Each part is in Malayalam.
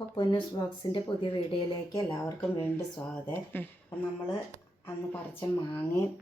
അപ്പോൾ പൊന്നൂസ് ബോക്സിന്റെ പുതിയ വീഡിയോയിലേക്ക് എല്ലാവർക്കും വീണ്ടും സ്വാഗതം. അപ്പം നമ്മൾ അന്ന് പറിച്ച മാങ്ങയും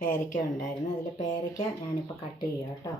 പേരയ്ക്ക ഉണ്ടായിരുന്നു. അതിൽ പേരയ്ക്ക ഞാനിപ്പോൾ കട്ട് ചെയ്യാം കേട്ടോ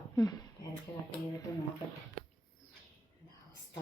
പേരയ്ക്ക കട്ട് ചെയ്തിട്ട് നോക്കട്ടെ. അവസ്ഥ?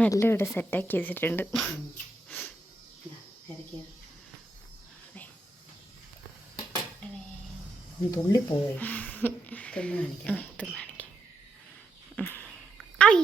നല്ല ഇവിടെ സെറ്റാക്കി വെച്ചിട്ടുണ്ട്. തുള്ളിപ്പോയി. തുള്ളി കാണിക്കാം. തുള്ളി കാണിക്കാം. ഐ.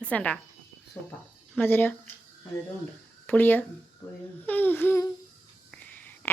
രസണ്ട സൂപ്പർ. മധുരോ? പുളിയോ?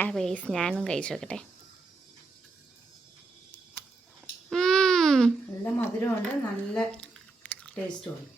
ആ വേസ് ഞാനും കഴിച്ചു നോക്കട്ടെ. നല്ല മധുരമുണ്ട് നല്ല ടേസ്റ്റുമുണ്ട്.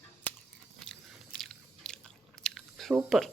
സൂപ്പർ.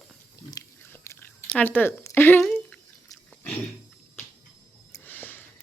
അടുത്തത്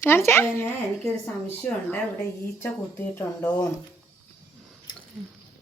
കാണിച്ചേ പിന്നെ എനിക്കൊരു സംശയമുണ്ട്. ഇവിടെ ഈച്ച കുത്തിയിട്ടുണ്ടോ?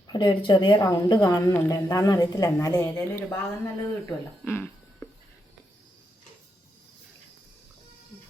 ഇവിടെ ഒരു ചെറിയ റൗണ്ട് കാണുന്നുണ്ട്. എന്താണെന്ന് അറിയത്തില്ല. എന്നാലും ഏതെങ്കിലും ഒരു ഭാഗം നല്ലത് കിട്ടുമല്ലോ. ഉം.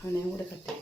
അവനെയും കൂടെ കട്ടി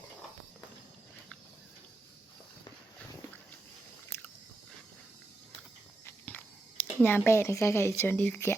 ഞാൻ പേരൊക്കെ കഴിച്ചോണ്ടിരിക്കുക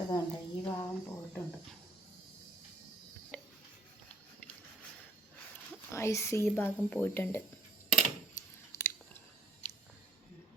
ഇതുണ്ട് ഈ ഭാഗം പോയിട്ടുണ്ട്. ഐസ് ഈ ഭാഗം പോയിട്ടുണ്ട്.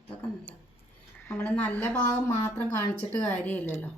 നമ്മുടെ നല്ല നമ്മൾ നല്ല ഭാഗം മാത്രം കാണിച്ചിട്ട് കാര്യമില്ലല്ലോ.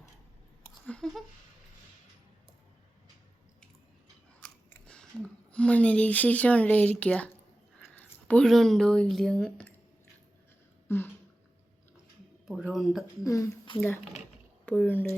ഉമ്മ നിരീക്ഷിച്ചുകൊണ്ടേയിരിക്കുക പുഴുണ്ടോ ഇല്ലയോ? പുഴുണ്ട്. എന്താ പുഴുണ്ട്?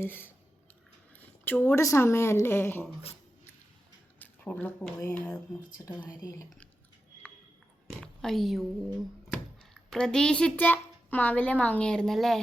ചൂട് സമയമല്ലേ ഫുള്ള് പോയി അത് മുറിച്ചിട്ട് കാര്യമില്ല. അയ്യോ. പ്രതീക്ഷിച്ച മാവിലെ മാങ്ങയായിരുന്നു അല്ലേ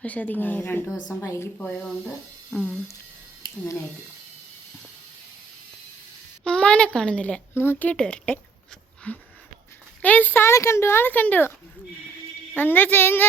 പക്ഷെ അതിങ്ങനെ രണ്ടു ദിവസം വൈകി പോയതുകൊണ്ട്. അങ്ങനെ ഉമ്മാനെ കാണുന്നില്ല. നോക്കിയിട്ട് വരട്ടെ. ഏ ആളെ കണ്ടു ആളെ കണ്ടു. എന്താ ചെയ്യുന്ന?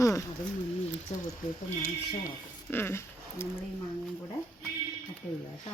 അതും ഈച്ച കുത്തിയിട്ട് നാശമാക്കും നമ്മൾ ഈ മാങ്ങയും കൂടെ കട്ട് ചെയ്യുക കേട്ടോ.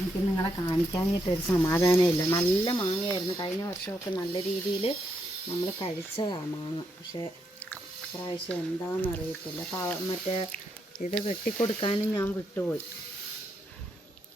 എനിക്ക് നിങ്ങളെ കാണിക്കാനായിട്ടൊരു സമാധാനമില്ല. നല്ല മാങ്ങയായിരുന്നു. കഴിഞ്ഞ വർഷമൊക്കെ നല്ല രീതിയിൽ നമ്മൾ കഴിച്ചതാണ് മാങ്ങ. പക്ഷേ പ്രാവശ്യം എന്താണെന്ന് അറിയത്തില്ല. മറ്റേ ഇത് വെട്ടിക്കൊടുക്കാനും ഞാൻ വിട്ടുപോയി.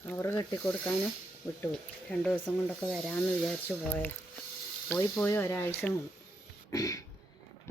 അവർ കെട്ടിക്കൊടുക്കാനും വിട്ടുപോയി. രണ്ട് ദിവസം കൊണ്ടൊക്കെ വരാമെന്ന് വിചാരിച്ച് പോയത്. പോയി പോയി ഒരാഴ്ച മുമ്പ്.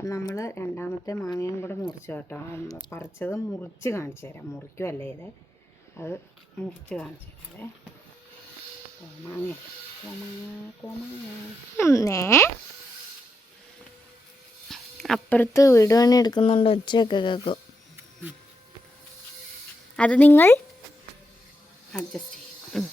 നമ്മൾ രണ്ടാമത്തെ മാങ്ങയും കൂടെ മുറിച്ചു കേട്ടോ. പറിച്ചത് മുറിച്ച് കാണിച്ചു തരാം. മുറിക്കുമല്ലേ ഇത്? അത് മുറിച്ച് കാണിച്ചു തരാവേ. കോമാങ്ങ. കോമാങ്ങ കോമാങ്ങ നേ. അപ്പുറത്ത് വീട് പണി എടുക്കുന്നുണ്ട്. ഒച്ചയൊക്കെ കേൾക്കും അത് നിങ്ങൾ? അഡ്ജസ്റ്റ് ചെയ്യും.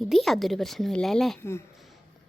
ഇത് യാതൊരു പ്രശ്നമില്ല അല്ലേ.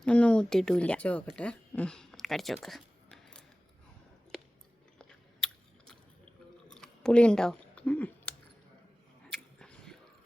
ഒന്നും ഊത്തിയിട്ടുമില്ല നോക്കട്ടെ. കടിച്ചു നോക്ക്. പുളി ഉണ്ടാവും.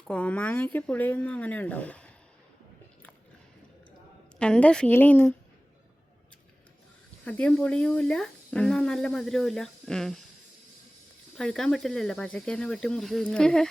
കോമാങ്ങയ്ക്ക് പുളിയൊന്നും അങ്ങനെ ഉണ്ടാവില്ല എന്താ ഫീൽ ചെയ്യുന്നു? അധികം പുളിയുമില്ല. എന്നാൽ നല്ല മധുരവുമില്ല. പഴുക്കാൻ പറ്റില്ലല്ലോ. പച്ചക്കേനെ വെട്ടി മുറിച്ച് യെസ്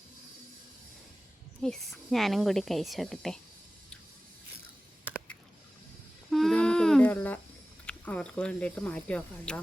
ഞാനും കൂടി കഴിച്ചു നോക്കട്ടെ ഇവിടെയുള്ള അവർക്ക് വേണ്ടിയിട്ട് മാറ്റി വെക്കാം കേട്ടോ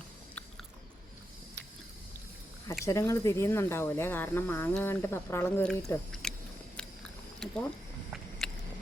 അക്ഷരങ്ങൾ തിരിയുന്നുണ്ടാവൂലേ? കാരണം മാങ്ങ കണ്ട് പപ്രാളം കയറിയിട്ട്. അപ്പോൾ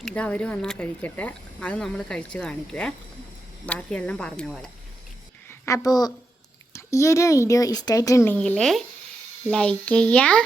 ഇത് അവർ വന്നാൽ കഴിക്കട്ടെ. അത് നമ്മൾ കഴിച്ച് കാണിക്കുവേ. ബാക്കിയെല്ലാം പറഞ്ഞ പോലെ. അപ്പോൾ ഈ ഒരു വീഡിയോ ഇഷ്ടമായിട്ടുണ്ടെങ്കിൽ ലൈക്ക് ചെയ്യുക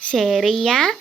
ഷെയർ ചെയ്യുക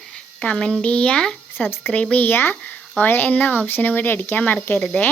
കമന്റ് ചെയ്യുക സബ്സ്ക്രൈബ് ചെയ്യുക. ഓൾ എന്ന ഓപ്ഷനും കൂടി അടിക്കാൻ മറക്കരുത്.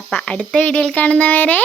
അപ്പോൾ അടുത്ത വീഡിയോയിൽ കാണുന്നവരെ